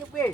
ลูกพี่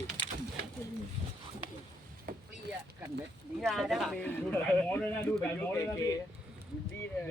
เปียกันเบ็ดนี่นาได้เมงดูสายหมอเลยนะดูสายหมอเลยนะพี่ดีเลย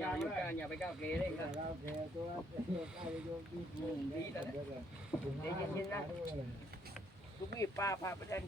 อย่าอยู่กันอย่าไปก้าวเกเลยครับดีแต่ใจเย็นๆนะลูกพี่ป้าพาไปได้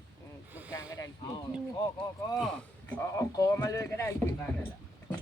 ตรงกลางก็ได้ก็ก็ก็เอาเอาคอมาเลยก็ได้พี่มาเลย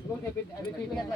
ลูกจะเป็นไอ้ที่เป็นอะไร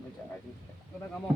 ไม่ใช่ไอ้ที่ก็ต้องมอง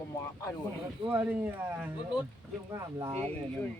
บ่หมออะดูตัวนี้อะยุ่งงามลายเลยช่วย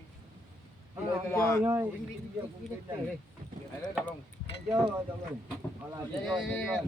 เยอะเยอะเยอะไอ้เลยกับลงเยอะจังเลยเอาละเยอะเยอะ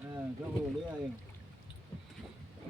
เออก็หูเรื่อย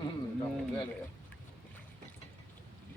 อืมลงเรื่อยเลย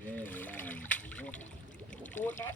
เย้ได้พูดนะ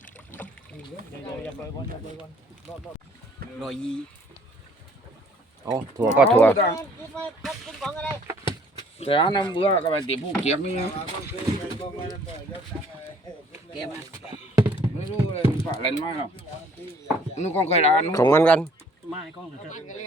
อย่าเปิดก่อนอย่าเปิดก่อนรอยยีเอาถั่วก็ถั่ว แต่อันนั้นเบื่อก็ไปตีผู้เขียมนี่แกมาไม่รู้เลยฝากเล่นมากหรอกนู่นก็เคยร้านของมันกันไม่กล้องเลย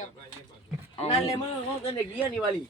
นั่นเลยมึงเขาเป็นเด็กเลี้ยนี่วะลิ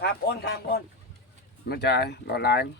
ครับอ้นครับอ้นไม่ใช่รอไลน์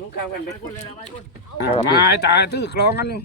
ลุงข้าวกันเป็นคนเลยนะไม่มาตายตื้อกลองกันอยู่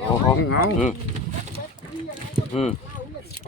เอาเอาเอาอืมอืม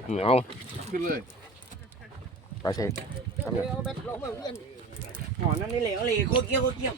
อืมเอาขึ้นเลยไปเช็คทำเนี่ยอ๋อนั่นนี่เหลวเลยโคเกี้ยวโคเกี้ยว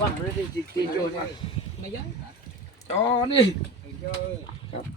ว่างเลยจริงจริงโจรไม่ยั้งจอนี่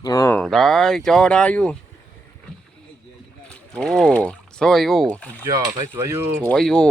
อ๋อได้จอได้อยู่โอ้สวยอยู่ยอใส่สวยอยู่สวยอยู่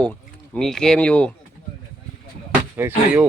มีเกมอยู่สวยสวยอยู่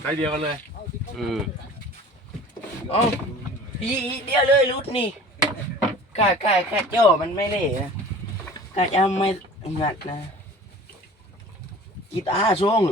ใส่เดียวกันเลยอืม อ๋ออีอีเดียวเลยรุดนี่กายกายกายเจ้ามันไม่เละนะกายจะไม่หนักนะกีตาร์ส่ง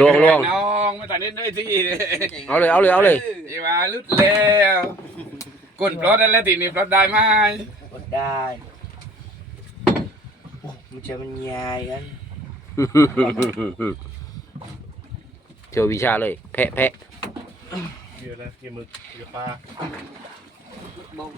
ลวงลวงน้องไม่ตัดเล่นด้วยสิเอาเลยเอาเลยเอาเลยอีมาลุดแล้วกดปลดได้แล้วทีนี้ปลดได้ไหมปลดได้โอ้มันจะมันยายกันเจอวิชาเลย แพะแพะ เหยื่อะไรเหยื่มึกเหยื่อปลามึกบอง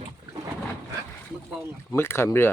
มึกบองมึกขันเรือ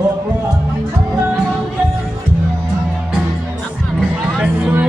บอกว่าทำงานยัง